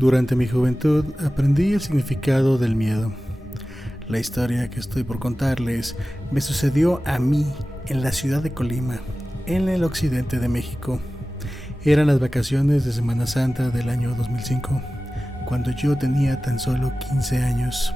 Durante mi juventud aprendí el significado del miedo. La historia que estoy por contarles me sucedió a mí en la ciudad de Colima, en el occidente de México. Eran las vacaciones de Semana Santa del año 2005, cuando yo tenía tan solo 15 años.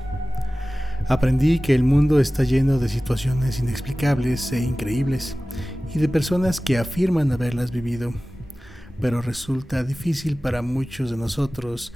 Aprendí que el mundo está lleno de situaciones inexplicables e increíbles y de personas que afirman haberlas vivido pero resulta difícil para muchos de nosotros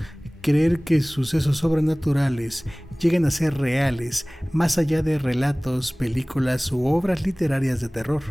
creer que sucesos sobrenaturales lleguen a ser reales más allá de relatos, películas u obras literarias de terror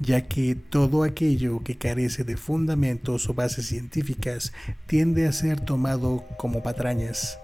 ya que todo aquello que carece de fundamentos o bases científicas tiende a ser tomado como patrañas,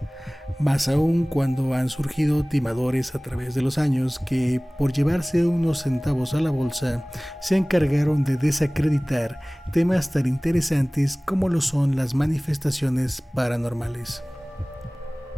más aún cuando han surgido timadores a través de los años que, por llevarse unos centavos a la bolsa, se encargaron de desacreditar temas tan interesantes como lo son las manifestaciones paranormales.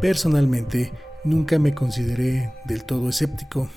Personalmente, nunca me consideré del todo escéptico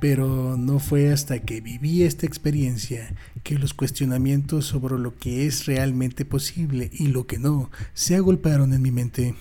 pero no fue hasta que viví esta experiencia que los cuestionamientos sobre lo que es realmente posible y lo que no se agolparon en mi mente.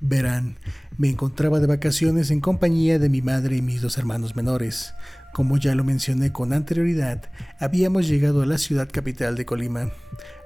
Verán, me encontraba de vacaciones en compañía de mi madre y mis dos hermanos menores. Como ya lo mencioné con anterioridad, habíamos llegado a la ciudad capital de Colima,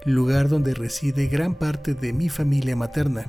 lugar donde reside gran parte de mi familia materna.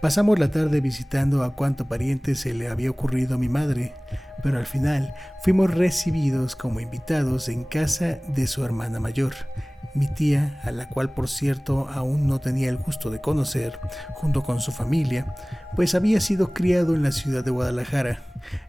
Pasamos la tarde visitando a cuánto pariente se le había ocurrido a mi madre, pero al final fuimos recibidos como invitados en casa de su hermana mayor, mi tía, a la cual por cierto aún no tenía el gusto de conocer, junto con su familia, pues había sido criado en la ciudad de Guadalajara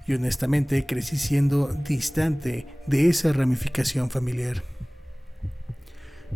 y honestamente crecí siendo distante de esa ramificación familiar.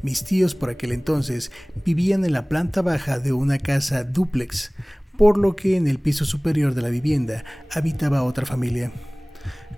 Mis tíos por aquel entonces vivían en la planta baja de una casa dúplex, por lo que en el piso superior de la vivienda habitaba otra familia.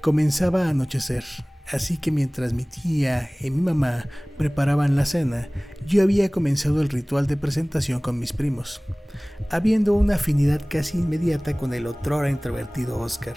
Comenzaba a anochecer, así que mientras mi tía y mi mamá preparaban la cena, yo había comenzado el ritual de presentación con mis primos, habiendo una afinidad casi inmediata con el otrora introvertido Oscar.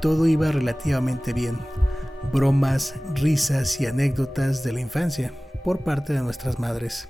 Todo iba relativamente bien, bromas, risas y anécdotas de la infancia por parte de nuestras madres.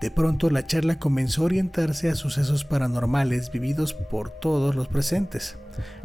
De pronto la charla comenzó a orientarse a sucesos paranormales vividos por todos los presentes.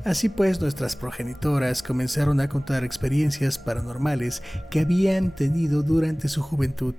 Así pues, nuestras progenitoras comenzaron a contar experiencias paranormales que habían tenido durante su juventud.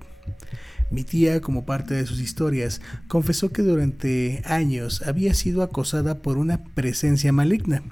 Mi tía, como parte de sus historias, confesó que durante años había sido acosada por una presencia maligna,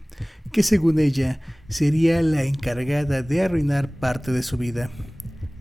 que según ella sería la encargada de arruinar parte de su vida.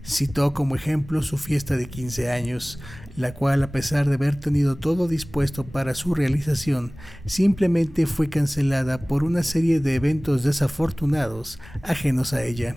Citó como ejemplo su fiesta de 15 años, la cual a pesar de haber tenido todo dispuesto para su realización, simplemente fue cancelada por una serie de eventos desafortunados ajenos a ella.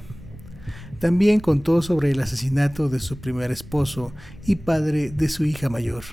También contó sobre el asesinato de su primer esposo y padre de su hija mayor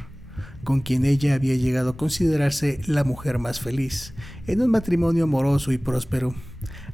con quien ella había llegado a considerarse la mujer más feliz, en un matrimonio amoroso y próspero,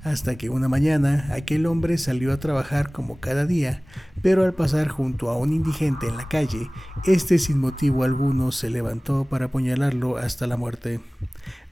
hasta que una mañana aquel hombre salió a trabajar como cada día, pero al pasar junto a un indigente en la calle, este sin motivo alguno se levantó para apuñalarlo hasta la muerte,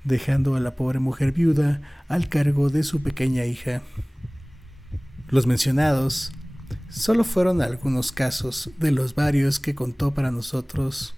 dejando a la pobre mujer viuda al cargo de su pequeña hija. Los mencionados solo fueron algunos casos de los varios que contó para nosotros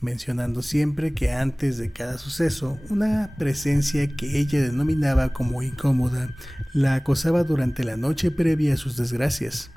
mencionando siempre que antes de cada suceso, una presencia que ella denominaba como incómoda la acosaba durante la noche previa a sus desgracias,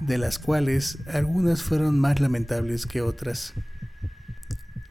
de las cuales algunas fueron más lamentables que otras.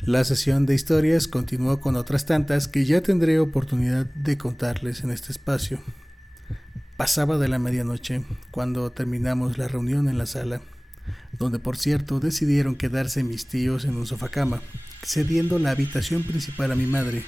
La sesión de historias continuó con otras tantas que ya tendré oportunidad de contarles en este espacio. Pasaba de la medianoche cuando terminamos la reunión en la sala donde por cierto decidieron quedarse mis tíos en un sofacama, cediendo la habitación principal a mi madre,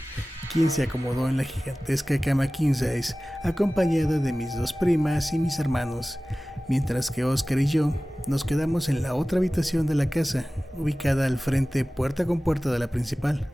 quien se acomodó en la gigantesca cama king size, acompañada de mis dos primas y mis hermanos, mientras que Oscar y yo nos quedamos en la otra habitación de la casa, ubicada al frente puerta con puerta de la principal.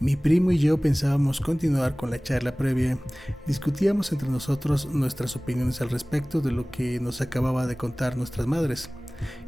Mi primo y yo pensábamos continuar con la charla previa. Discutíamos entre nosotros nuestras opiniones al respecto de lo que nos acababa de contar nuestras madres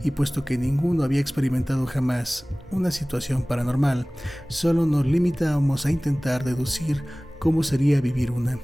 y puesto que ninguno había experimentado jamás una situación paranormal, solo nos limitábamos a intentar deducir cómo sería vivir una.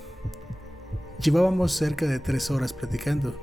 Llevábamos cerca de tres horas platicando,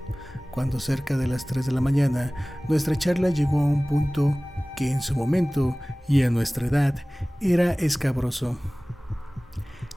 cuando cerca de las tres de la mañana nuestra charla llegó a un punto que en su momento y a nuestra edad era escabroso.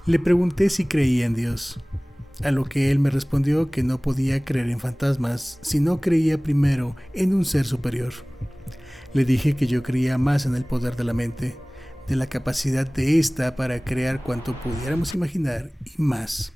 Le pregunté si creía en Dios, a lo que él me respondió que no podía creer en fantasmas si no creía primero en un ser superior. Le dije que yo creía más en el poder de la mente, de la capacidad de ésta para crear cuanto pudiéramos imaginar y más.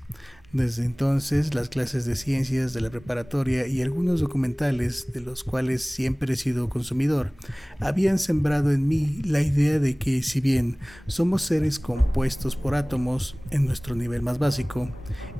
Desde entonces, las clases de ciencias de la preparatoria y algunos documentales, de los cuales siempre he sido consumidor, habían sembrado en mí la idea de que si bien somos seres compuestos por átomos en nuestro nivel más básico,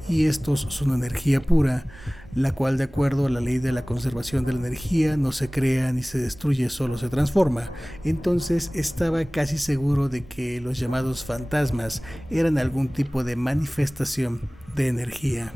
y estos son energía pura, la cual de acuerdo a la ley de la conservación de la energía no se crea ni se destruye, solo se transforma. Entonces estaba casi seguro de que los llamados fantasmas eran algún tipo de manifestación de energía.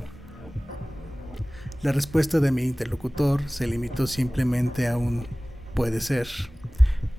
La respuesta de mi interlocutor se limitó simplemente a un puede ser,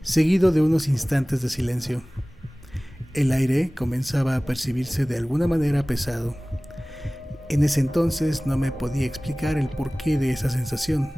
seguido de unos instantes de silencio. El aire comenzaba a percibirse de alguna manera pesado. En ese entonces no me podía explicar el porqué de esa sensación,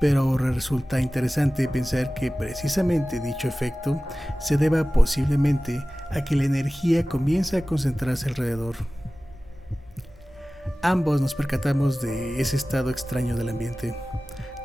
pero resulta interesante pensar que precisamente dicho efecto se deba posiblemente a que la energía comienza a concentrarse alrededor. Ambos nos percatamos de ese estado extraño del ambiente.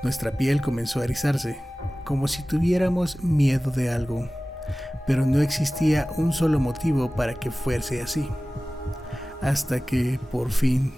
Nuestra piel comenzó a erizarse, como si tuviéramos miedo de algo, pero no existía un solo motivo para que fuese así. Hasta que, por fin,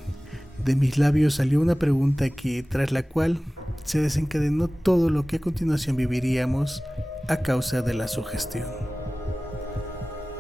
de mis labios salió una pregunta que, tras la cual, se desencadenó todo lo que a continuación viviríamos a causa de la sugestión.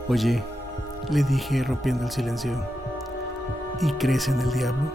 Oye, le dije rompiendo el silencio, ¿Y crees en el diablo?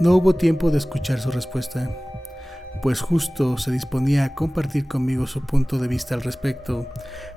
No hubo tiempo de escuchar su respuesta, pues justo se disponía a compartir conmigo su punto de vista al respecto,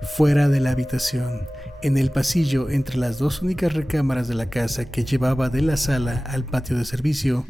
fuera de la habitación, en el pasillo entre las dos únicas recámaras de la casa que llevaba de la sala al patio de servicio,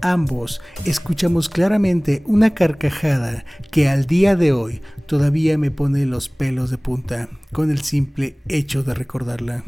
ambos escuchamos claramente una carcajada que al día de hoy todavía me pone los pelos de punta con el simple hecho de recordarla.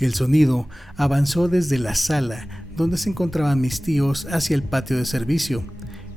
El sonido avanzó desde la sala donde se encontraban mis tíos hacia el patio de servicio,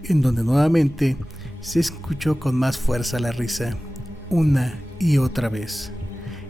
en donde nuevamente se escuchó con más fuerza la risa, una y otra vez.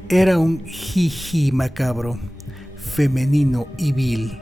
Era un jiji macabro, femenino y vil.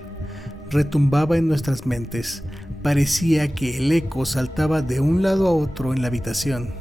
Retumbaba en nuestras mentes. Parecía que el eco saltaba de un lado a otro en la habitación.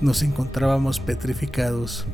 Nos encontrábamos petrificados.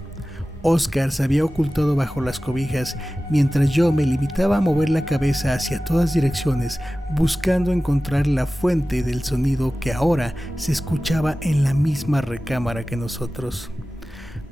Oscar se había ocultado bajo las cobijas mientras yo me limitaba a mover la cabeza hacia todas direcciones buscando encontrar la fuente del sonido que ahora se escuchaba en la misma recámara que nosotros.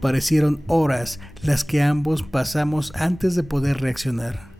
Parecieron horas las que ambos pasamos antes de poder reaccionar.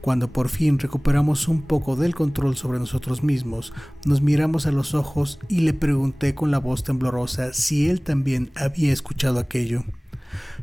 Cuando por fin recuperamos un poco del control sobre nosotros mismos, nos miramos a los ojos y le pregunté con la voz temblorosa si él también había escuchado aquello.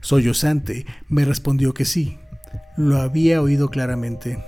Sollozante, me respondió que sí. Lo había oído claramente.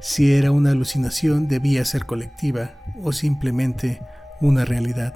Si era una alucinación, debía ser colectiva o simplemente una realidad.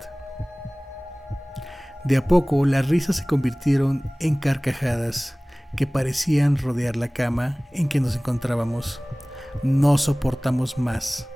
De a poco las risas se convirtieron en carcajadas que parecían rodear la cama en que nos encontrábamos. No soportamos más,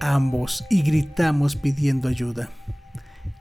ambos, y gritamos pidiendo ayuda.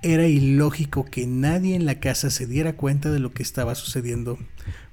Era ilógico que nadie en la casa se diera cuenta de lo que estaba sucediendo,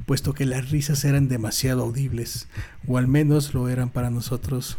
puesto que las risas eran demasiado audibles, o al menos lo eran para nosotros.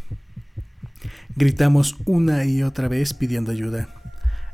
Gritamos una y otra vez pidiendo ayuda,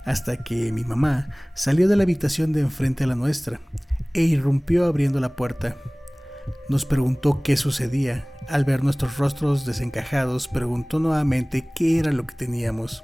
hasta que mi mamá salió de la habitación de enfrente a la nuestra e irrumpió abriendo la puerta. Nos preguntó qué sucedía. Al ver nuestros rostros desencajados, preguntó nuevamente qué era lo que teníamos.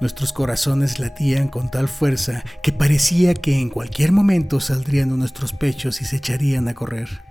Nuestros corazones latían con tal fuerza que parecía que en cualquier momento saldrían de nuestros pechos y se echarían a correr.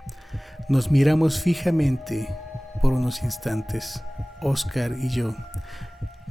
Nos miramos fijamente por unos instantes, Oscar y yo,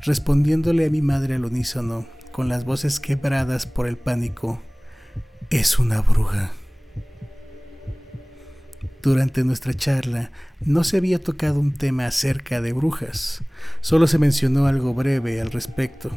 respondiéndole a mi madre al unísono, con las voces quebradas por el pánico, es una bruja. Durante nuestra charla no se había tocado un tema acerca de brujas, solo se mencionó algo breve al respecto,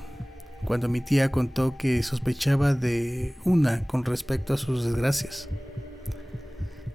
cuando mi tía contó que sospechaba de una con respecto a sus desgracias.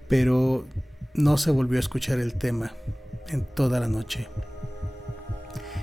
Pero no se volvió a escuchar el tema en toda la noche.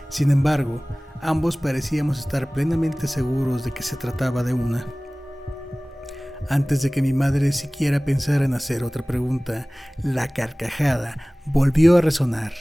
Sin embargo, ambos parecíamos estar plenamente seguros de que se trataba de una, Antes de que mi madre siquiera pensara en hacer otra pregunta, la carcajada volvió a resonar.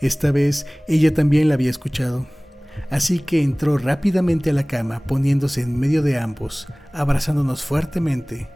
Esta vez ella también la había escuchado, así que entró rápidamente a la cama poniéndose en medio de ambos, abrazándonos fuertemente.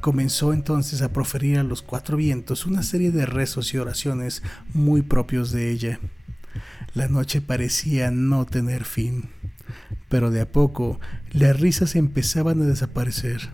Comenzó entonces a proferir a los cuatro vientos una serie de rezos y oraciones muy propios de ella. La noche parecía no tener fin, pero de a poco las risas empezaban a desaparecer.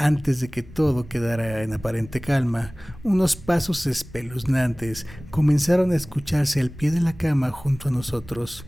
Antes de que todo quedara en aparente calma, unos pasos espeluznantes comenzaron a escucharse al pie de la cama junto a nosotros,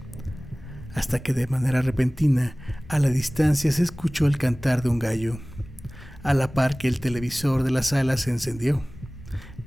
hasta que de manera repentina, a la distancia se escuchó el cantar de un gallo, a la par que el televisor de la sala se encendió.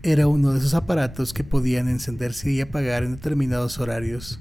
Era uno de esos aparatos que podían encenderse y apagar en determinados horarios.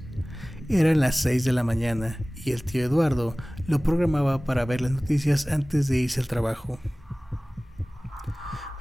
Eran las seis de la mañana y el tío Eduardo lo programaba para ver las noticias antes de irse al trabajo.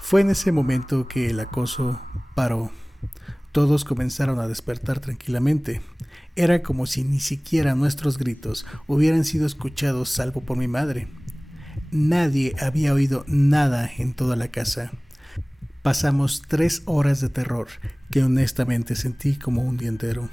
Fue en ese momento que el acoso paró. Todos comenzaron a despertar tranquilamente. Era como si ni siquiera nuestros gritos hubieran sido escuchados salvo por mi madre. Nadie había oído nada en toda la casa. Pasamos tres horas de terror que honestamente sentí como un día entero.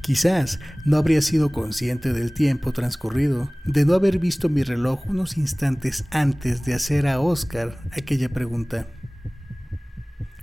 Quizás no habría sido consciente del tiempo transcurrido, de no haber visto mi reloj unos instantes antes de hacer a Oscar aquella pregunta.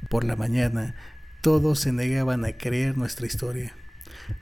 Por la mañana, todos se negaban a creer nuestra historia,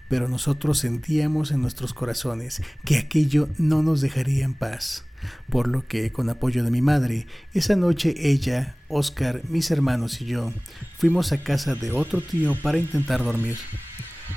pero nosotros sentíamos en nuestros corazones que aquello no nos dejaría en paz, por lo que, con apoyo de mi madre, esa noche ella, Oscar, mis hermanos y yo fuimos a casa de otro tío para intentar dormir.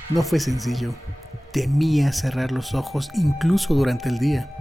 No fue sencillo. Temía cerrar los ojos incluso durante el día.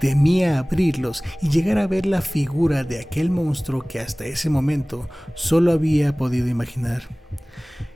Temía abrirlos y llegar a ver la figura de aquel monstruo que hasta ese momento solo había podido imaginar.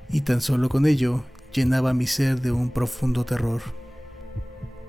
Y tan solo con ello llenaba mi ser de un profundo terror.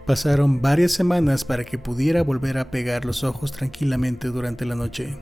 Pasaron varias semanas para que pudiera volver a pegar los ojos tranquilamente durante la noche.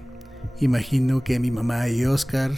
Imagino que mi mamá y Oscar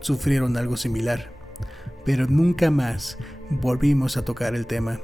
sufrieron algo similar pero nunca más volvimos a tocar el tema.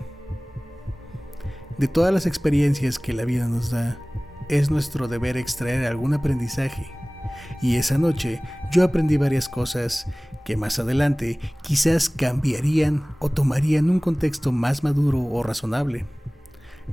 De todas las experiencias que la vida nos da, es nuestro deber extraer algún aprendizaje. Y esa noche yo aprendí varias cosas que más adelante quizás cambiarían o tomarían un contexto más maduro o razonable.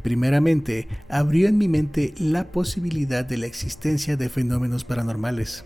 Primeramente, abrió en mi mente la posibilidad de la existencia de fenómenos paranormales.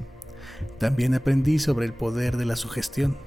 También aprendí sobre el poder de la sugestión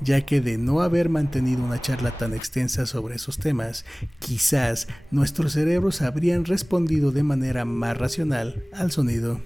ya que de no haber mantenido una charla tan extensa sobre esos temas, quizás nuestros cerebros habrían respondido de manera más racional al sonido,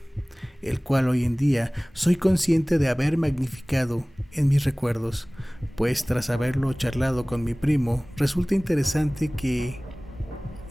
el cual hoy en día soy consciente de haber magnificado en mis recuerdos, pues tras haberlo charlado con mi primo, resulta interesante que,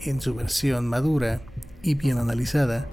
en su versión madura y bien analizada,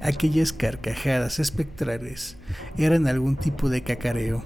aquellas carcajadas espectrales eran algún tipo de cacareo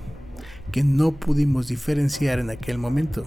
que no pudimos diferenciar en aquel momento.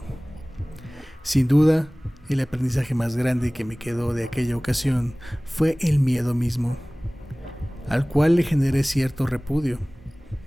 Sin duda, el aprendizaje más grande que me quedó de aquella ocasión fue el miedo mismo, al cual le generé cierto repudio.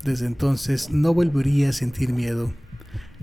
Desde entonces no volvería a sentir miedo.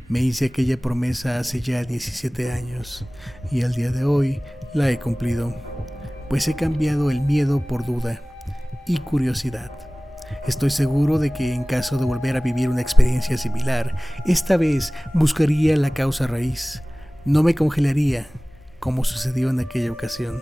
Me hice aquella promesa hace ya 17 años y al día de hoy la he cumplido, pues he cambiado el miedo por duda y curiosidad. Estoy seguro de que en caso de volver a vivir una experiencia similar, esta vez buscaría la causa raíz. No me congelaría, como sucedió en aquella ocasión.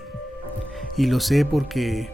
Y lo sé porque,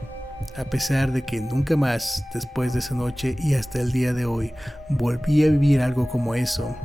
a pesar de que nunca más, después de esa noche y hasta el día de hoy, volví a vivir algo como eso,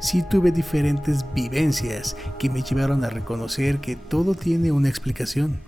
sí tuve diferentes vivencias que me llevaron a reconocer que todo tiene una explicación,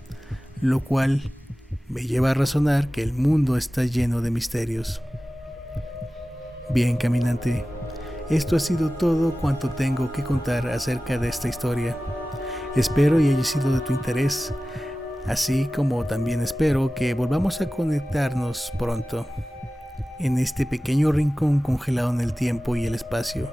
lo cual me lleva a razonar que el mundo está lleno de misterios. Bien, caminante, esto ha sido todo cuanto tengo que contar acerca de esta historia. Espero y haya sido de tu interés, así como también espero que volvamos a conectarnos pronto en este pequeño rincón congelado en el tiempo y el espacio.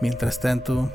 Mientras tanto,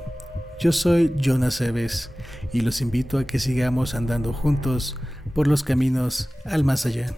yo soy Jonas Eves y los invito a que sigamos andando juntos por los caminos al más allá.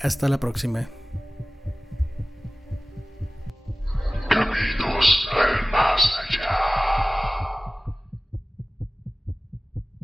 Hasta la próxima.